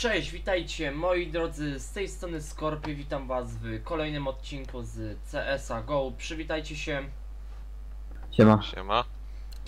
cześć, witajcie moi drodzy, z tej strony Skorpio, witam was w kolejnym odcinku z CSA GO, przywitajcie się, Siema. Siema.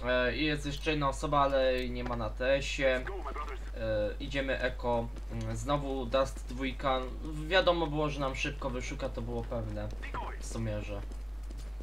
e, jest jeszcze jedna osoba, ale nie ma na TS-ie, e, idziemy eko, Mm, znowu Dust 2, wiadomo było, że nam szybko wyszuka, to było pewne, w sumie, że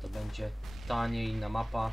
to będzie taniej, inna mapa.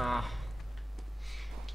Ach.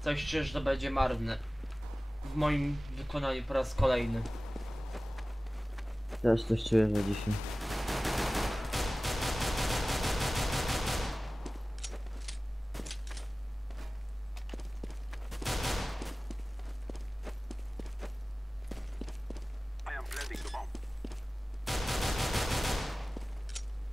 Coś że to będzie marne. W moim wykonaniu po raz kolejny. Też coś czuję, że dzisiaj.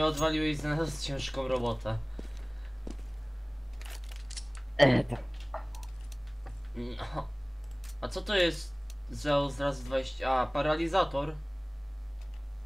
W sumie odwaliłeś z nas ciężką robotę. Tak. No. A co to jest Zeus raz 20... A, paralizator?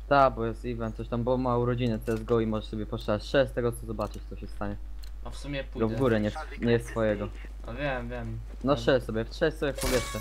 Ta, bo jest event, coś tam, bo ma urodziny CSGO i możesz sobie poszczać 6 z tego co zobaczysz, co się stanie. A w sumie Go pójdę. w górę, nie, nie jest swojego. A wiem, wiem. No 6 sobie, 6 sobie w powietrze.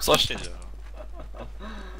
Coś nie dzieje.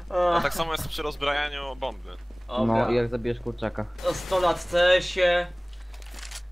A tak samo jest przy rozbrajaniu bomby. Dobra. No i jak zabijesz kurczaka. O 100 lat w CS-ie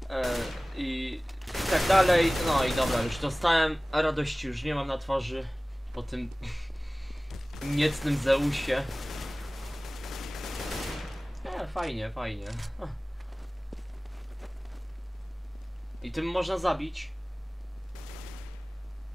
e, i tak dalej. No i dobra, już dostałem, a radości już nie mam na twarzy po tym niecnym Zeusie. E, fajnie, fajnie. I tym można zabić.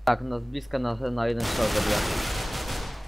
Tak, no z bliska na, na jeden strzał zabija.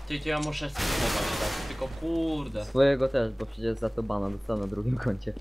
Ty, to ja muszę spróbować, tak? Tylko kurde. Swojego też, bo przecież za to bana dostał na drugim koncie.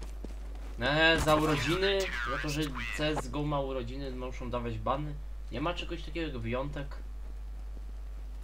E, za urodziny? Za to, że CSGO ma urodziny, muszą dawać bany? Nie ma czegoś takiego jak wyjątek?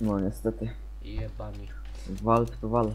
No niestety. Jebani. Walt to wal.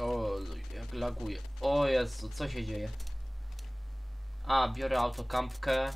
O, jak laguje. O Jezu, co się dzieje? A, biorę autokampkę.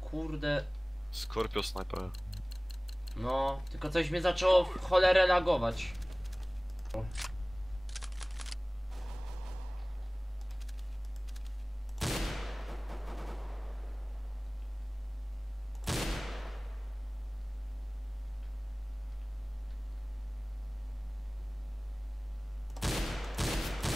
Kurde, Scorpio Sniper. No, tylko coś mnie zaczęło w cholerę lagować.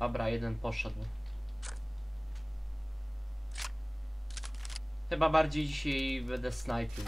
Dobra, jeden poszedł. Chyba bardziej dzisiaj będę snajpił.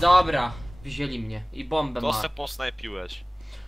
Dobra, wzięli mnie i bombę To ma. se posnajpiłeś.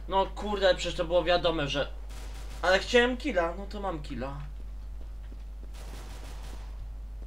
No kurde, przecież to było wiadome, że... Ale chciałem killa, no to mam killa.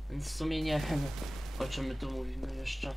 Więc w sumie nie wiem, o czym my tu mówimy jeszcze.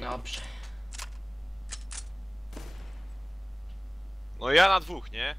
Dobrze. No ja na dwóch, nie?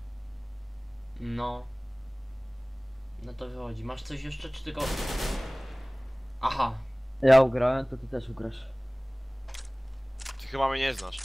No. No to wychodzi. Masz coś jeszcze, czy tylko... Aha. Ja ugrałem, to ty też ugrasz. Ty chyba mnie nie znasz.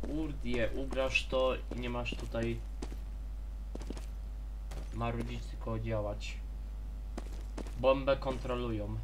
Kurdie, ugrasz to i nie masz tutaj marudzić, tylko działać. Bombę kontrolują.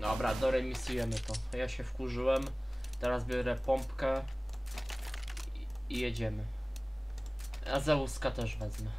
Dobra, doremisujemy to. Ja się wkurzyłem. Teraz biorę pompkę i, i jedziemy. A Zeuska też wezmę.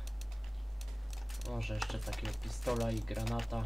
Może jeszcze takiego pistola i granata.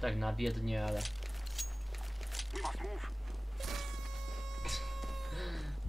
Tak na biednie, ale.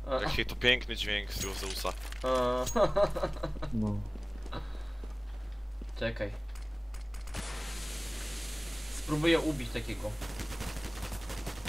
A, Jak się to piękny dźwięk z tego Zeusa. No. Czekaj. Spróbuję ubić takiego.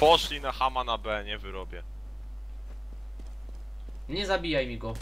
Poszli na Hama na B, nie wyrobię. Nie zabijaj mi go.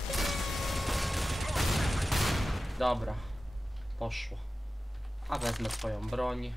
Dobra. Poszło. A wezmę swoją broń.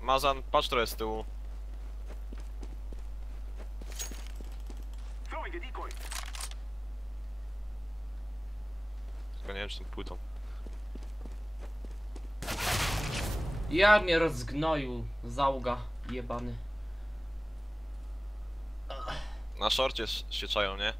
Mazan, patrz trochę z tyłu. Tylko nie wiem, czy tym płytą. Ja mnie rozgnoił, zauga jebany. Na szorcie sz- się czają, nie?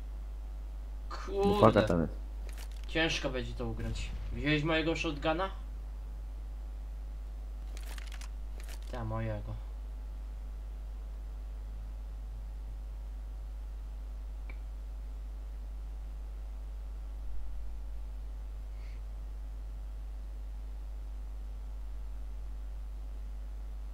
Uwaga Kurde, tam jest. ciężko będzie to ugrać. Wziąłeś mojego shotguna? Ta mojego.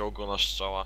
Wziął go na strzała.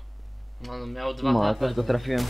No, no miał dwa No, ja HP. też go trafiłem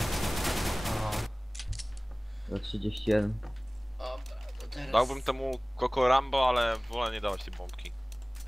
Aha. za 31. Dobra, to teraz... Dałbym temu Coco Rambo, ale wolę nie dawać tej bombki.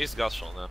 I zgaszone.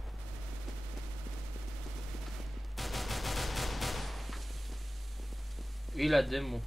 Ile dymu.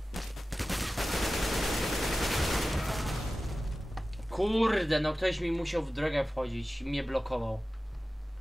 Kurde, no ktoś mi musiał w drogę wchodzić i mnie blokował.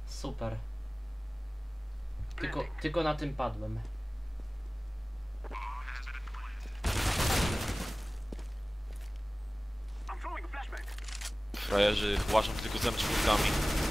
Super. Tylko, tylko na tym padłem. Frajerzy łażą tylko z M4.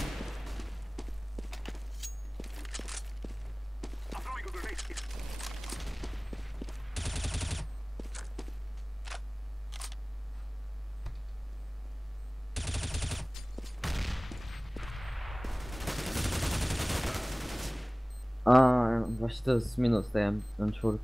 A, właśnie to jest minus tej M- M4.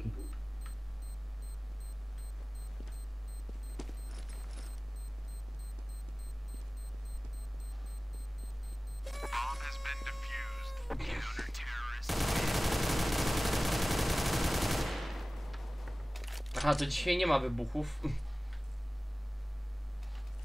Aha, to dzisiaj nie ma wybuchów.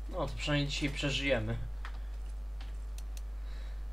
No, to przynajmniej dzisiaj przeżyjemy.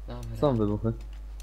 Dobra. Są wybuchy,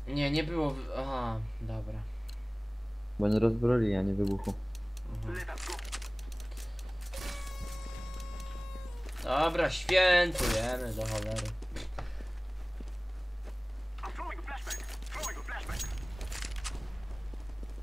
Nie, nie było. wy- Aha, dobra. bo nie rozbroili, a nie wybuchu. Mhm. Dobra, świętujemy do cholery.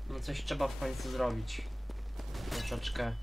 No coś trzeba w końcu zrobić. Troszeczkę.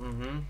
Mhm.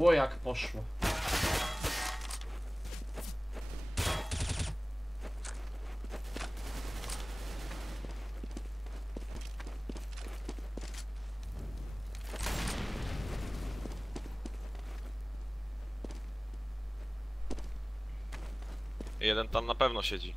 Ło jak poszło. Jeden tam na pewno siedzi.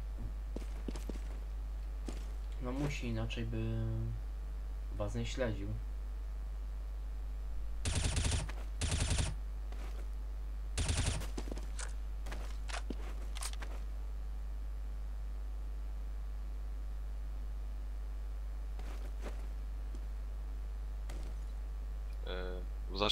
No musi, inaczej by was nie śledził.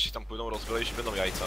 Się tam pójdą rozbroić i będą jajca.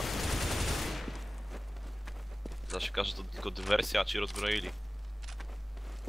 Zaś każe to tylko dywersja, ci rozbroili.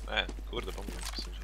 E, kurde, pomyliłem w sensie.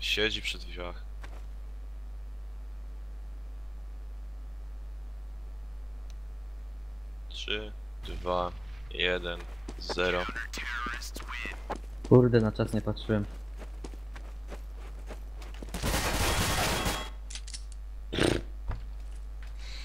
Siedzi przy drzwiach. 1, 0. Kurde, na czas nie patrzyłem.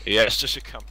Jeszcze się kampi.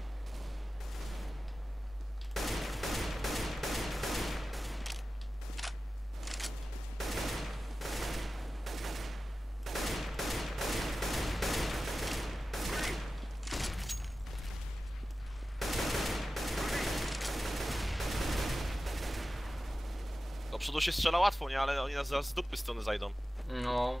Przodu się strzela łatwo, nie? Ale oni nas zaraz z dupy strony zajdą. No.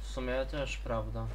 W sumie też prawda.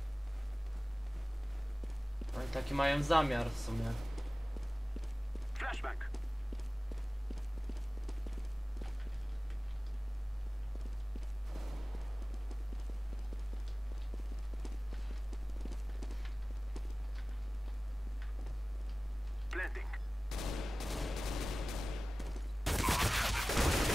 Oni taki mają zamiar w sumie.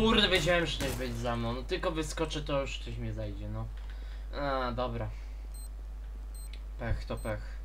Kurde, wiedziałem, że ktoś będzie za mną. No tylko wyskoczę, to już ktoś mnie zajdzie, no. A, dobra. Pech to pech.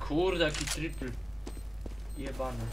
Kurde, jaki triple. Jebany.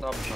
Dobrze.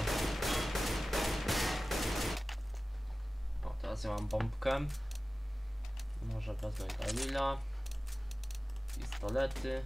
O, teraz ja mam bombkę. Może wezmę Galila. Pistolety.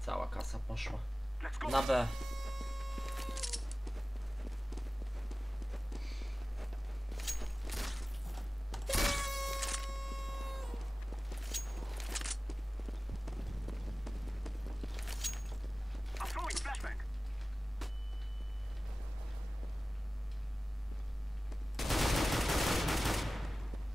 Cała kasa poszła. Na B.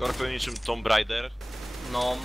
Skorpion niczym Tomb Raider. No,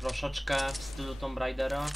troszeczkę w stylu Tomb Raidera.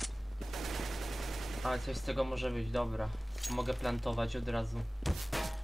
Ale coś z tego może być, dobra. Mogę plantować od razu.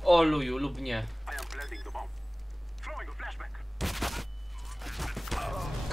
O luju lub nie.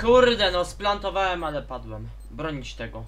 Kurde, no splantowałem, ale padłem. Bronić tego.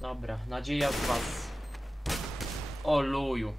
Dobra, nadzieja w was. O luju.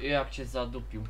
Jak cię zadupił.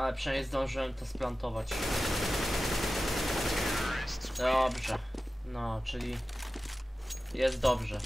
Ale przynajmniej zdążyłem to splantować. Dobrze. No, czyli jest dobrze.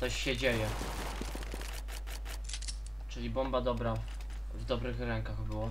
Coś się dzieje. Czyli bomba dobra. W dobrych rękach była.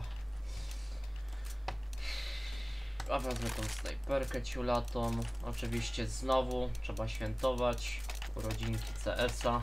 A wezmę tą snajperkę ciulatą. Oczywiście znowu trzeba świętować. Urodzinki CS-a.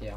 We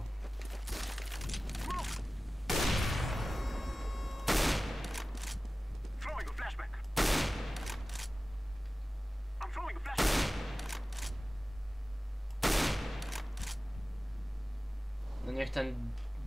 niech ten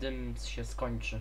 dym się skończy.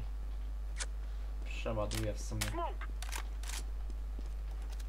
Przeładuję w sumie.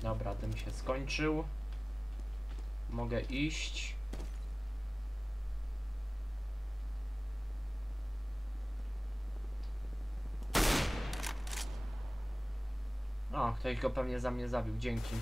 Dobra, dym się skończył. Mogę iść. O, ktoś go pewnie za mnie zabił, dzięki.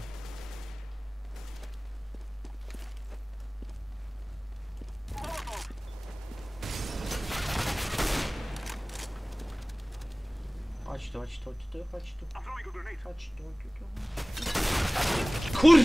Chodź tu, chodź tu, chodź tu, chodź tu, tu, chodź tu. Kur...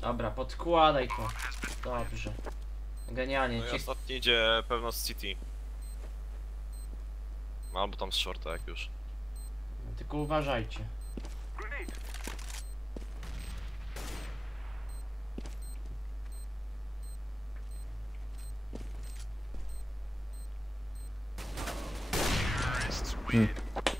Dobra, podkładaj to. Dobrze. Genialnie. No i Ci... ostatni idzie pewno z City. No, Albo tam z shorta jak już. Tylko uważajcie.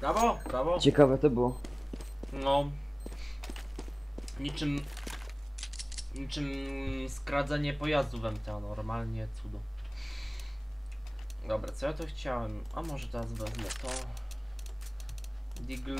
Brawo, brawo. Ciekawe to było. No. Niczym... Niczym skradzenie pojazdu w MTA, normalnie cudo. Dobra, co ja to chciałem? A może teraz wezmę to... Deagle...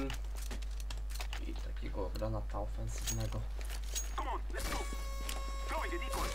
I takiego granata ofensywnego. Come on, let's go. The decoy.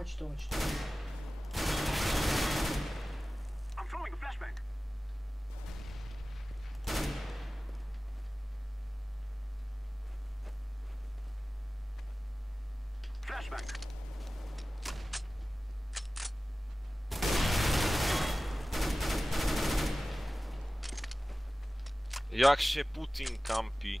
Jak się Putin kampi?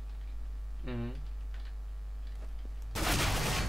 Mhm.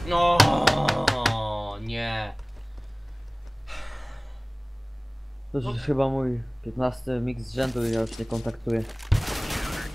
No nie. To już chyba mój 15 mix z rzędu i ja już nie kontaktuję.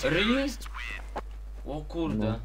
Really? O kurde. No.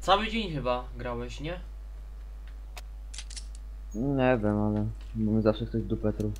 Cały dzień chyba grałeś, nie? Nie wiem, ale mamy zawsze ktoś dupę tru.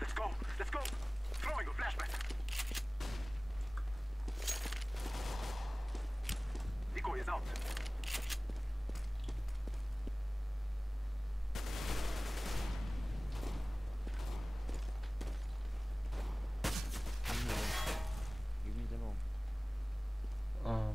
Let's go. Let's go. Throwing a flashback. Decoy is out. O.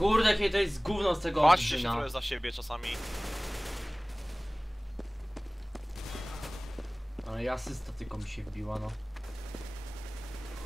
Kurde, jakie to jest gówno z tego Patrzcie się odżyna. trochę za siebie czasami. Ale i asysta tylko mi się wbiła, no.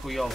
Chujowo.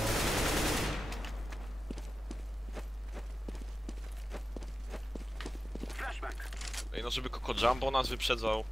Ej, no żeby Coco Jumbo nas wyprzedzał.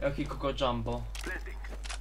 Jaki Coco Jumbo?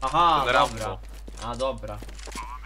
Aha, Ten dobra. A, dobra.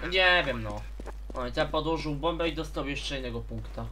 No nie wiem, no. O, i ja podłożył bombę i dostał jeszcze innego punkta.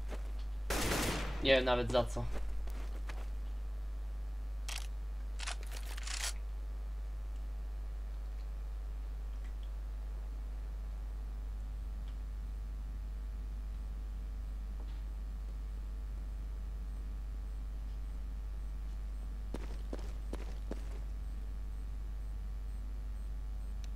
Nie wiem nawet za co.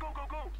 Go, go, go.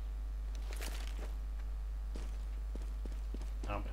Dobra.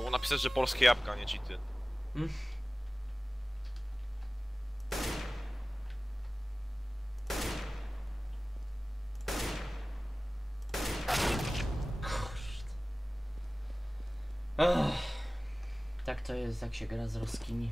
Było napisać, że polskie jabłka, nie cheaty. Ech. Tak to jest, jak się gra z ruskimi.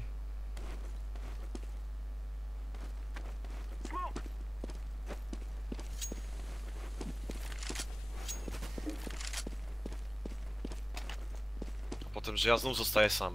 Potem, że ja znów zostaję sam.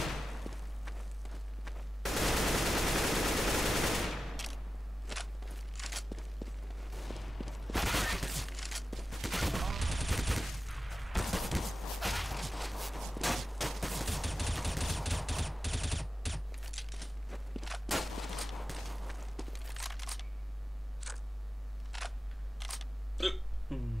Mm.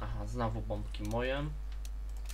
Aha, znowu bombki moje.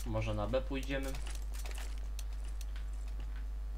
Może na B pójdziemy?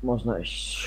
Można iść.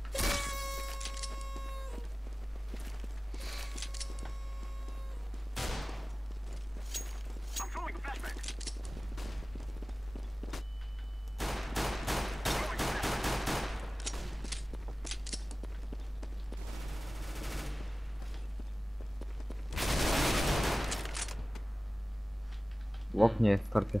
Oknie jest skorpion.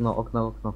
No, okno, okno.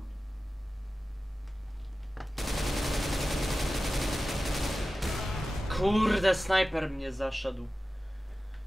Kurde, snajper mnie zaszedł.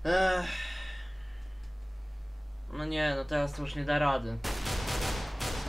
Ech. No nie, no teraz to już nie da rady.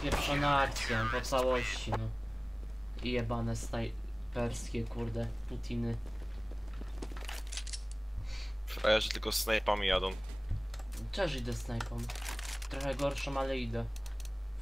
Pieprzona akcja po całości, no. I jebane snajperskie, kurde, Putiny. Frajerzy tylko snajpami jadą. Też idę snajpą. Trochę gorszą, ale idę.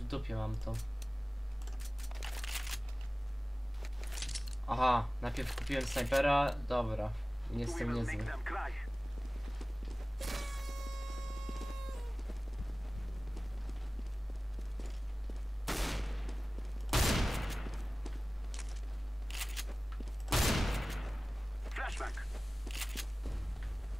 W dupie mam to. Aha, najpierw kupiłem snajpera, dobra. Nie jestem niezły.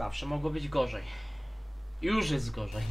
Zawsze mogło być gorzej. Już jest gorzej.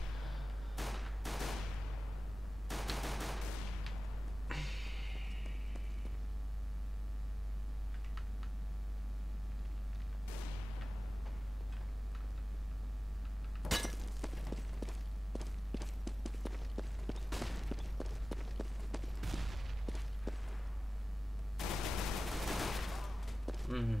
Mhm.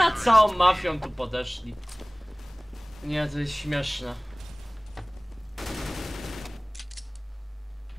A całą mafią tu podeszli. Nie, to jest śmieszne.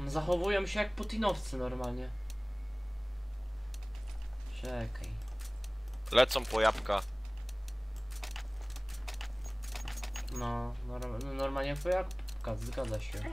Zachowują się jak putinowcy normalnie. Czekaj. Lecą po jabłka. No, norm no normalnie jak jabłka, zgadza się.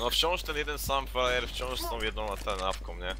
No wciąż ten jeden sam frajer, wciąż z tą jedną ten awką, nie?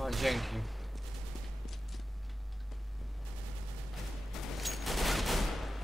O, dzięki.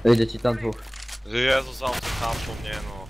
Wyjdzie ci tam dwóch. Jezu, za tym hampą, nie no.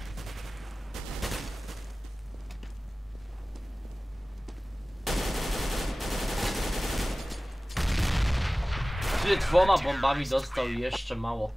Ty dwoma bombami dostał i jeszcze mało.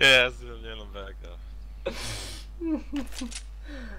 Jezu, nie no, beka.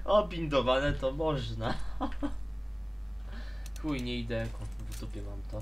Obindowane to można. Chuj, nie idę. W dupie mam to.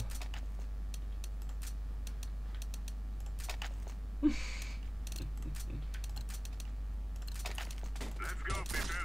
Let's go, people.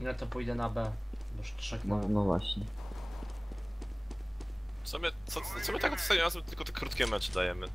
Ja to pójdę na B. Bo już trzech No, mam. no właśnie. Co my, co, co my tak ostatnio razem tylko te krótkie mecze dajemy?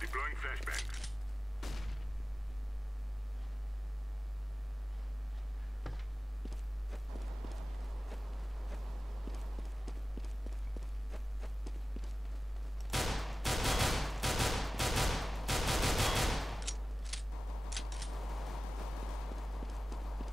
Deploying flashbang.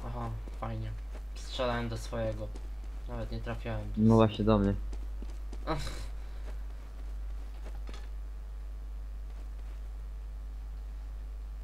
Aha, fajnie. Strzelałem do swojego. Nawet nie trafiałem. No właśnie do mnie.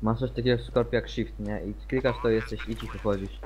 Masz coś takiego w Scorpio jak Shift, nie? I klikasz to jesteś i cicho chodzisz.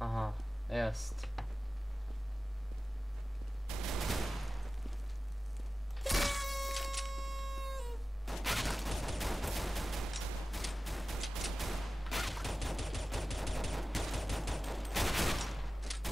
Aha, jest.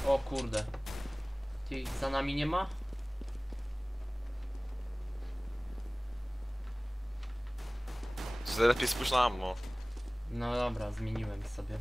O kurde. Ty za nami nie ma? Lepiej spójrz na ammo. No dobra, zmieniłem sobie.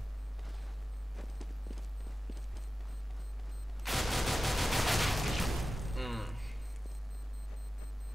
Mm.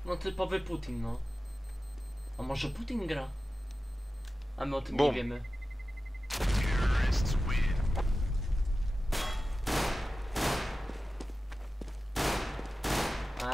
No typowy Putin, no. A może Putin gra? A my o tym nie wiemy.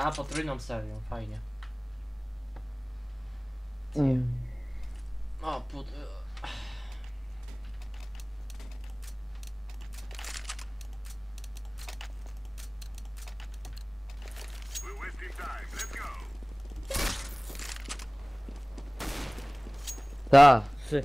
A, potrójną serią, fajnie. Mm. O, put... Y- Ta, trzy.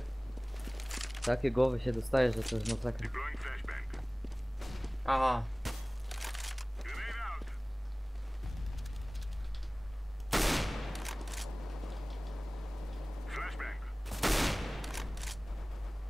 Takie głowy się dostaje, że to jest masakra. Aha.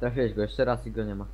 Trafiłeś go jeszcze raz i go nie ma.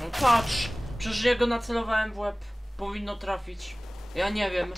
No patrz! Przecież ja go nacelowałem w łeb. Powinno trafić. Ja nie wiem.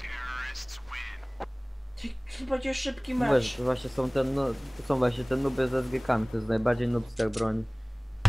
Ty chyba będzie szybki Mówię, mecz. że to właśnie są ten, no, to są właśnie te nuby ze SG-kami, to jest najbardziej nubska broń.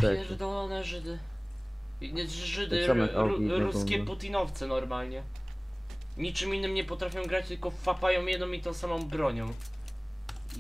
Cześć. Pierdolone Żydy. Nie Żydy, ru, ru, ruskie no. putinowce normalnie. Niczym innym nie potrafią grać, tylko fapają jedną i tą samą bronią.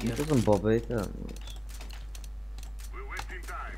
No to są boby i ten. wiesz. We're wasting time. Let's go.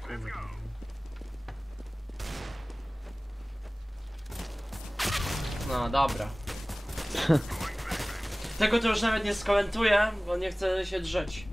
No dobra. Tego to już nawet nie skomentuję, bo nie chcę się drzeć.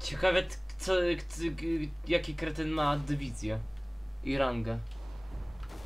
Ciekawe, co, jaki kretyn ma dywizję i rangę.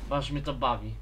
Aż mnie to bawi.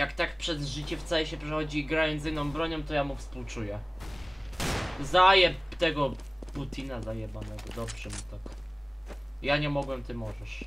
Jak tak przez życie w całe się przechodzi grając z inną bronią, to ja mu współczuję. Zajeb tego Putina zajebanego, dobrze mu tak. Ja nie mogłem, ty możesz.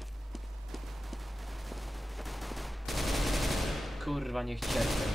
Kurwa, niech cierpię.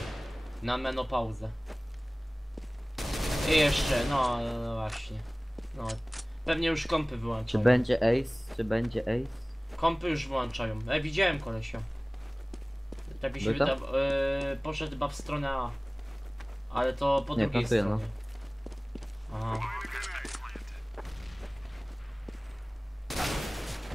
Na menopauzę. I jeszcze, no, no, no właśnie. No, pewnie już kompy Czy wyłączają. będzie ace? Czy będzie ace? Kompy już wyłączają. E, widziałem kolesio. Tak mi się Był tam? E, poszedł chyba w stronę A. Ale to po Nie, drugiej plantuje, no. stronie. Aha.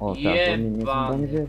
O tak, bo nie, nie, Jebany. nie, nie wie.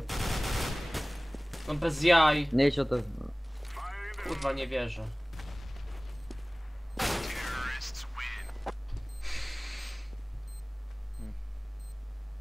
No bez jaj. Nie idź o to. Kurwa, nie wierzę.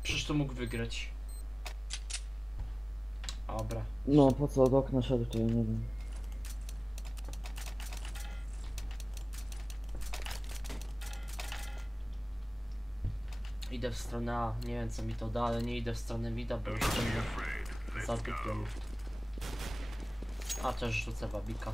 Przecież to mógł wygrać. No po co od okna szedł, to ja nie wiem. Idę w stronę A. Nie wiem co mi to da, ale nie idę w stronę mida, bo już ciągle za dupiem. A też rzucę babika.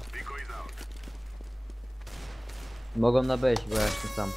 Mogą na B bo ja jestem sam.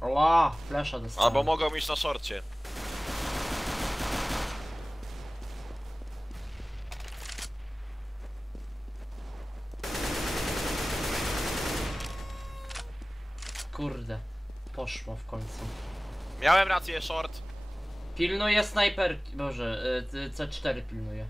Oła! Flesza dostałem. Albo mogą iść na szorcie. Kurde. Poszło w końcu. Miałem rację, short. Pilnuje snajper... Boże, y, y, C4 pilnuje.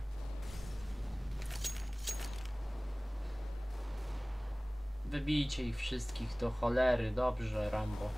Wybijcie ich wszystkich do cholery, dobrze Rambo.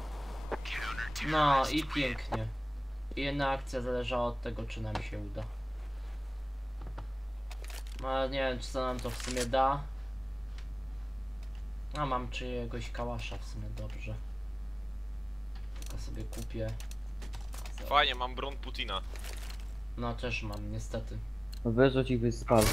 No i pięknie. Jedna akcja zależała od tego, czy nam się uda. No nie wiem, czy co nam to w sumie da. A mam czyjegoś kałasza w sumie, dobrze. Tylko sobie kupię. Fajnie, mam broń Putina. No też mam, niestety. No wyrzuć ich wyspal.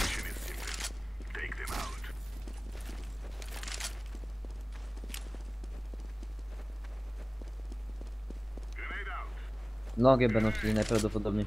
Nogę będą szli najprawdopodobniej.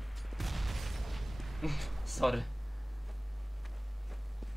Sorry.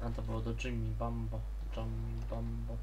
A to było do Jimmy Bambo. Jimmy Bambo.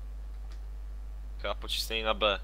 Chyba pocisnęli na B.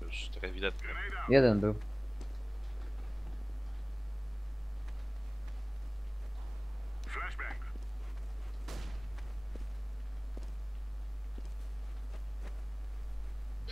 Już tak ewidentnie. Jeden był.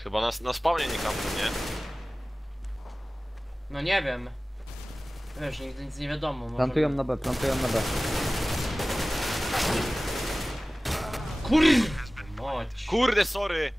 Chyba na, na spawnie nie kampią, nie? No nie wiem. Wiesz, nigdy nic nie wiadomo. Może... Plantują na B, plantują na B. Kurwa! Moć. Kurde, sorry!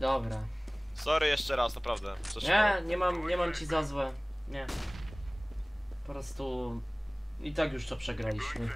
Dobra. Sorry jeszcze raz, naprawdę. Nie, nie mam, nie mam ci za złe. Nie. Po prostu... I tak już to przegraliśmy.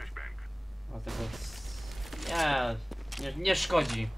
Dlatego... Nie, nie, nie szkodzi.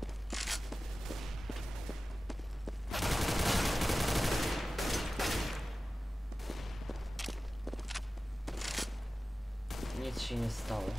Nic się nie stało.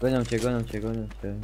Gonią cię, gonią cię, gonią cię.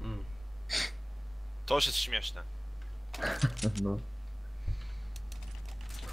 Mm. To już jest śmieszne. No.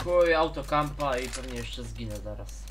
Chuj, autokampa i pewnie jeszcze zginę zaraz.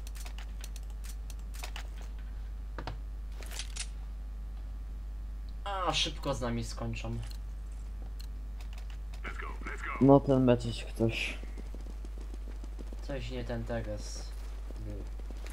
A, szybko z nami skończą. No ten mecz ktoś. Coś nie ten teges. Był.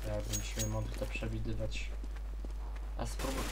Ja bym śmiał mógł to przewidywać. A spróbuj.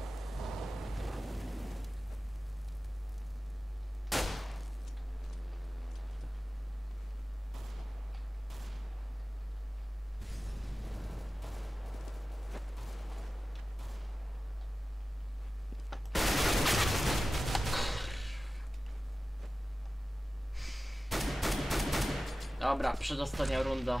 Dobra, przedostania runda.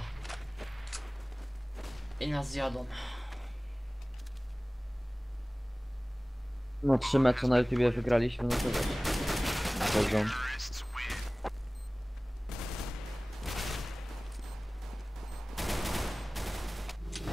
I nas zjadą. No trzy mecze na YouTubie wygraliśmy, no to wiesz. Chodzą.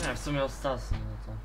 Nie, w sumie ostatni, no to.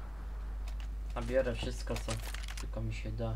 Nabierę wszystko, co tylko mi się da.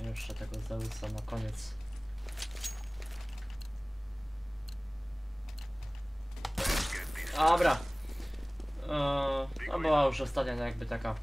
I Jeszcze tego Zeusa na koniec. Dobra. Eee, no była już ostatnia no jakby taka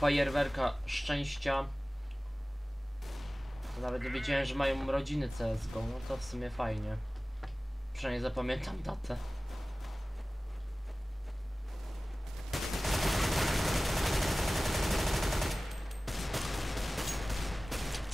fajerwerka szczęścia. Nawet nie wiedziałem, że mają rodziny CSGO, no to w sumie fajnie. Przynajmniej zapamiętam datę.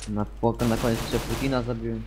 Na, na koniec jeszcze Putina zabiłem.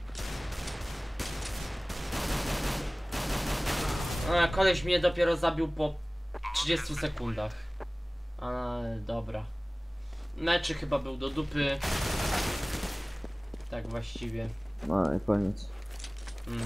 A, koleś mnie dopiero zabił po 30 sekundach. Ale dobra. Meczy chyba był do dupy. Tak właściwie. No i koniec. Mm.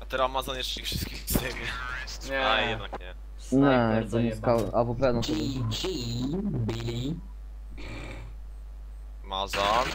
A teraz Amazon jeszcze ich wszystkich zdejmie. Nie. A jednak nie. Nie, Snajper jakby mu zajebany. skał, AWP no to Mazan.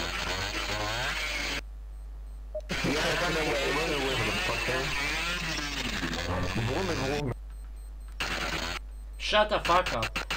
Shut the fuck up.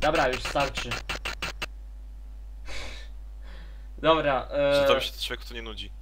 Dobra, już starczy. Dobra, Że to e... mi się człowieku tu nie nudzi.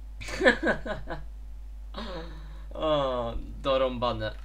O, dorąbane.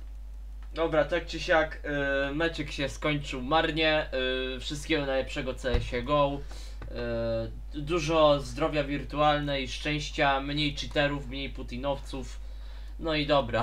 Dobra, tak czy siak, y, meczyk się skończył marnie. Y, wszystkiego najlepszego CSGO. Y, dużo zdrowia wirtualnej, szczęścia, mniej cheaterów, mniej putinowców. No i dobra.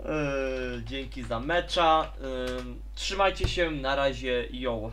y, dzięki za mecza. Y, trzymajcie się, na razie, yo.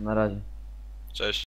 na razie. Cześć.